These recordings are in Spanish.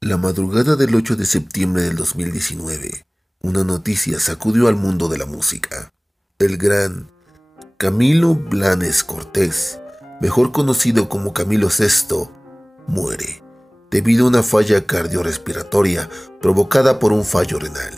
La madrugada del 8 de septiembre del 2019, una noticia sacudió al mundo de la música. El gran Camilo Blanes Cortés, mejor conocido como Camilo VI, muere debido a una falla cardiorrespiratoria provocada por un fallo renal.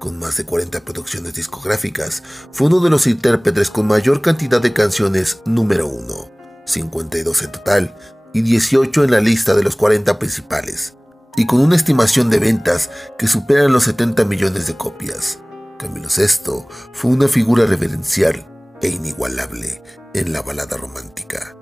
Con más de 40 producciones discográficas, fue uno de los intérpretes con mayor cantidad de canciones número 1, 52 en total, y 18 en la lista de los 40 principales, y con una estimación de ventas que superan los 70 millones de copias. Camilo VI fue una figura reverencial e inigualable en la balada romántica.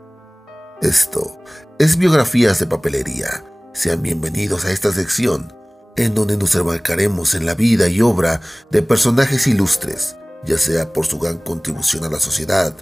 Esto es Biografías de Papelería. Sean bienvenidos a esta sección en donde nos embarcaremos en la vida y obra de personajes ilustres, ya sea por su gran contribución a la sociedad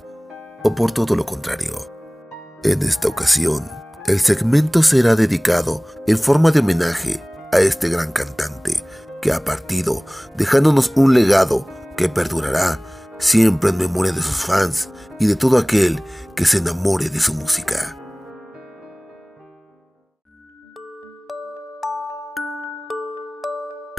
o por todo lo contrario. En esta ocasión, el segmento será dedicado en forma de homenaje a este gran cantante que ha partido dejándonos un legado que perdurará siempre en memoria de sus fans y de todo aquel que se enamore de su música.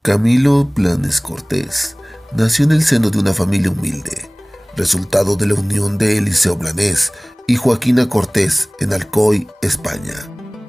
Camilo Planes Cortés nació en el seno de una familia humilde resultado de la unión de Eliseo Blanés y Joaquina Cortés en Alcoy, España.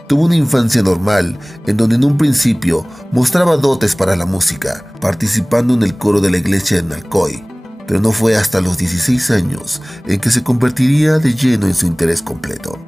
Tuvo una infancia normal, en donde en un principio mostraba dotes para la música, participando en el coro de la iglesia en Alcoy, pero no fue hasta los 16 años en que se convertiría de lleno en su interés completo.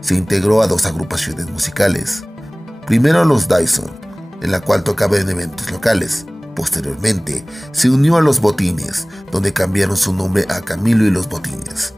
Se integró a dos agrupaciones musicales, primero a los Dyson, en la cual tocaba en eventos locales, Posteriormente, se unió a Los Botines, donde cambiaron su nombre a Camilo y los Botines.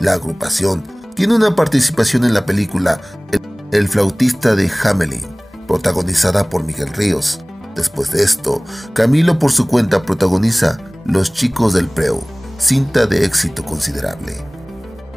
La agrupación tiene una participación en la película El, flautista de Hamelin, protagonizada por Miguel Ríos. Después de esto, Camilo por su cuenta protagoniza Los Chicos del Preu, cinta de éxito considerable.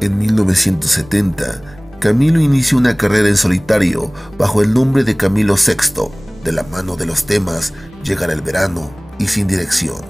En 1970, Camilo inicia una carrera en solitario bajo el nombre de Camilo VI, de la mano de los temas Llegará el verano y Sin dirección.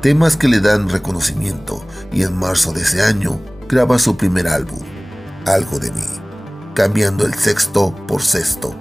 Temas que le dan reconocimiento y en marzo de ese año graba su primer álbum, Algo de mí, cambiando el sexto por sexto.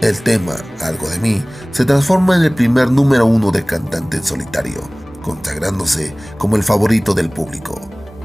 El tema, Algo de mí, se transforma en el primer número uno de cantante en solitario, consagrándose como el favorito del público.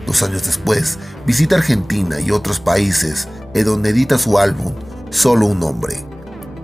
Dos años después, visita Argentina y otros países en donde edita su álbum Solo un hombre,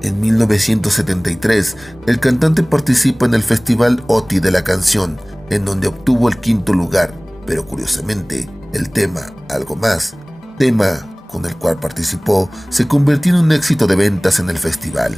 en 1973, el cantante participa en el Festival OTI de la canción, en donde obtuvo el quinto lugar, pero curiosamente, el tema Algo más, tema con el cual participó, se convirtió en un éxito de ventas en el festival.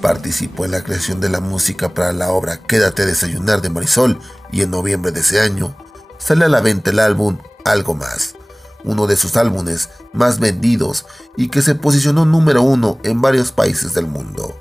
Participó en la creación de la música para la obra Quédate a desayunar de Marisol y en noviembre de ese año sale a la venta el álbum Algo más, uno de sus álbumes más vendidos y que se posicionó número uno en varios países del mundo.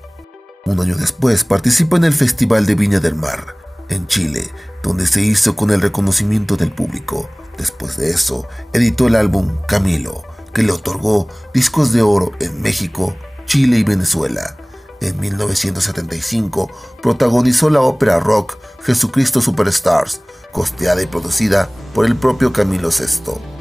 Un año después participa en el Festival de Viña del Mar, en Chile, donde se hizo con el reconocimiento del público. Después de eso, editó el álbum Camilo, que le otorgó discos de oro en México, Chile y Venezuela. En 1975 protagonizó la ópera rock Jesucristo Superstars, costeada y producida por el propio Camilo VI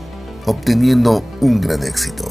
obteniendo un gran éxito.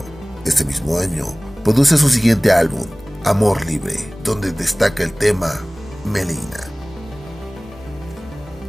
Este mismo año produce su siguiente álbum, Amor Libre, donde destaca el tema Melina.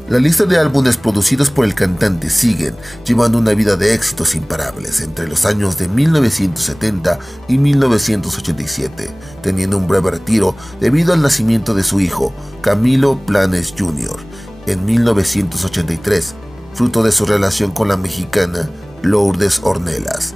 La lista de álbumes producidos por el cantante siguen llevando una vida de éxitos imparables entre los años de 1970 y 1987, teniendo un breve retiro debido al nacimiento de su hijo, Camilo Planes Jr., en 1983, fruto de su relación con la mexicana Lourdes Ornelas,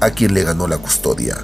a quien le ganó la custodia.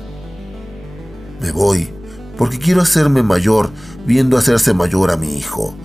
Me voy porque quiero hacerme mayor viendo hacerse mayor a mi hijo,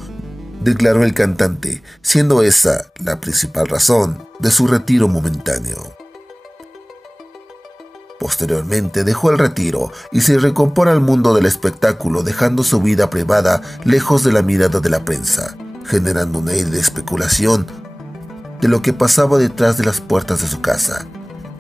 declaró el cantante, siendo esa la principal razón de su retiro momentáneo. Posteriormente dejó el retiro y se recompone al mundo del espectáculo dejando su vida privada lejos de la mirada de la prensa, generando una aire de especulación de lo que pasaba detrás de las puertas de su casa.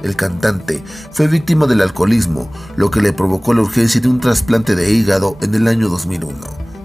El cantante fue víctima del alcoholismo, lo que le provocó la urgencia de un trasplante de hígado en el año 2001.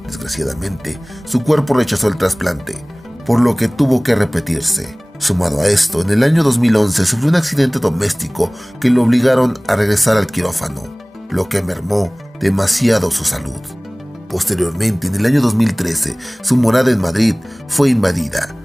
Desgraciadamente, su cuerpo rechazó el trasplante, por lo que tuvo que repetirse. Sumado a esto, en el año 2011 sufrió un accidente doméstico que lo obligaron a regresar al quirófano, lo que mermó demasiado su salud. Posteriormente, en el año 2013, su morada en Madrid fue invadida.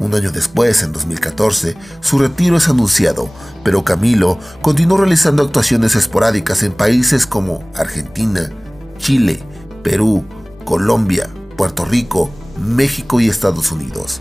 Un año después, en 2014, su retiro es anunciado, pero Camilo continuó realizando actuaciones esporádicas en países como Argentina, Chile, Perú, Colombia, Puerto Rico, México y Estados Unidos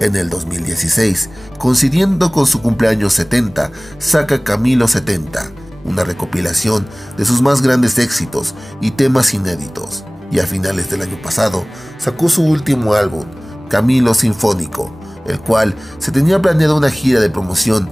en el 2016, coincidiendo con su cumpleaños 70, saca Camilo 70, una recopilación de sus más grandes éxitos y temas inéditos. Y a finales del año pasado sacó su último álbum, Camilo Sinfónico, el cual se tenía planeado una gira de promoción,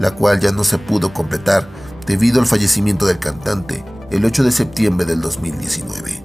la cual ya no se pudo completar debido al fallecimiento del cantante el 8 de septiembre del 2019.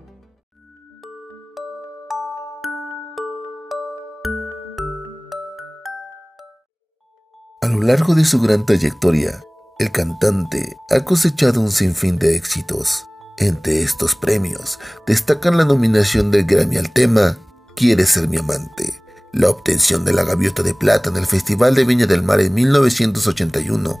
A lo largo de su gran trayectoria, el cantante ha cosechado un sinfín de éxitos. Entre estos premios destacan la nominación del Grammy al tema Quieres ser mi amante, la obtención de la Gaviota de Plata en el Festival de Viña del Mar en 1981.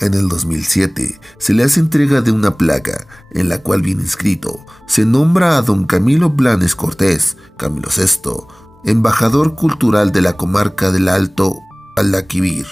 En el 2007 se le hace entrega de una placa en la cual viene inscrito, se nombra a don Camilo Blanes Cortés, Camilo VI, embajador cultural de la comarca del Alto Alaquibir,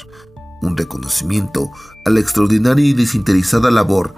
un reconocimiento a la extraordinaria y desinteresada labor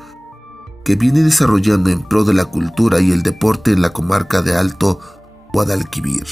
que viene desarrollando en pro de la cultura y el deporte en la comarca de Alto Guadalquivir.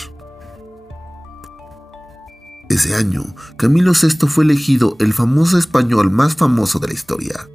Ese año, Camilo VI fue elegido el famoso español más famoso de la historia,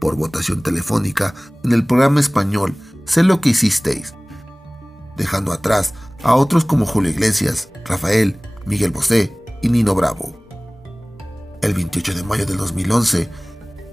por votación telefónica en el programa español Sé lo que hicisteis, dejando atrás a otros como Julio Iglesias, Rafael, Miguel Bosé y Nino Bravo. El 28 de mayo del 2011,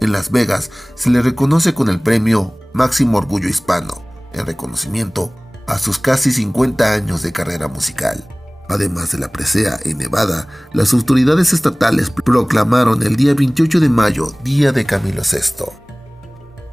en Las Vegas, se le reconoce con el premio Máximo Orgullo Hispano, en reconocimiento a sus casi 50 años de carrera musical. Además de la presea en Nevada, las autoridades estatales proclamaron el día 28 de mayo Día de Camilo VI.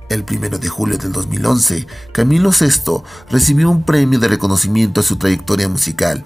El 1 de julio del 2011, Camilo VI recibió un premio de reconocimiento a su trayectoria musical.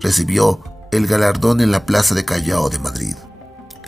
Recibió el galardón en la Plaza de Callao de Madrid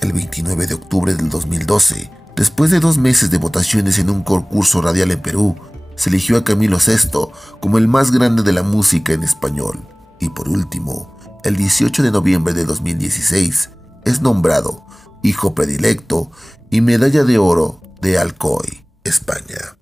el 29 de octubre del 2012, después de dos meses de votaciones en un concurso radial en Perú, se eligió a Camilo VI como el más grande de la música en español. Y por último, el 18 de noviembre de 2016, es nombrado Hijo Predilecto y Medalla de Oro de Alcoy, España.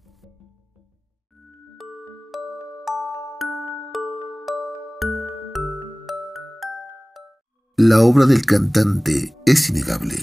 La obra del cantante es innegable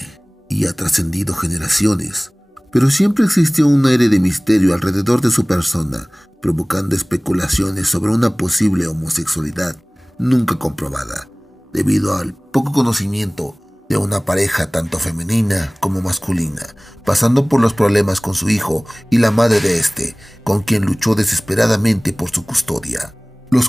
y ha trascendido generaciones, pero siempre existió un aire de misterio alrededor de su persona, provocando especulaciones sobre una posible homosexualidad nunca comprobada, debido al poco conocimiento de una pareja tanto femenina como masculina, pasando por los problemas con su hijo y la madre de este, con quien luchó desesperadamente por su custodia. Los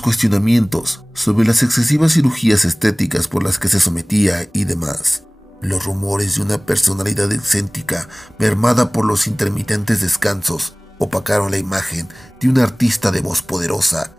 cuestionamientos sobre las excesivas cirugías estéticas por las que se sometía y demás. Los rumores de una personalidad excéntrica mermada por los intermitentes descansos opacaron la imagen de un artista de voz poderosa,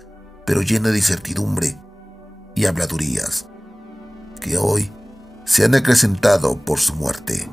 pero llena de incertidumbre y habladurías, que hoy se han acrecentado por su muerte.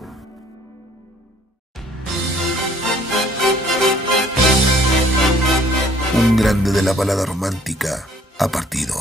grande de la balada romántica ha partido,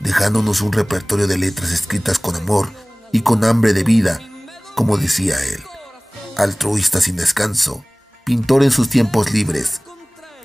dejándonos un repertorio de letras escritas con amor y con hambre de vida, como decía él. Altruista sin descanso, pintor en sus tiempos libres,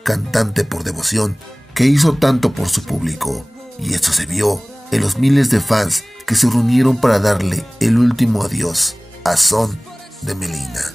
cantante por devoción, que hizo tanto por su público, y eso se vio en los miles de fans que se reunieron para darle el último adiós a Son de Melina.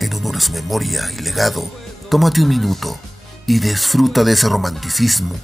En honor a su memoria y legado, tómate un minuto y disfruta de ese romanticismo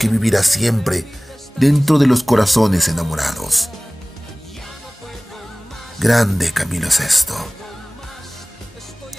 que vivirá siempre dentro de los corazones enamorados. Grande Camilo VI.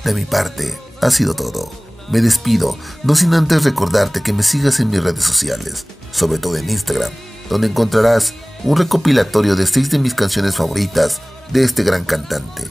De mi parte, ha sido todo. Me despido, no sin antes recordarte que me sigas en mis redes sociales, sobre todo en Instagram, donde encontrarás un recopilatorio de seis de mis canciones favoritas de este gran cantante,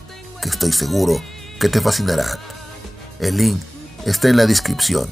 que estoy seguro que te fascinará. El link está en la descripción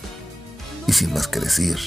y sin más que decir,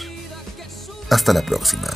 hasta la próxima.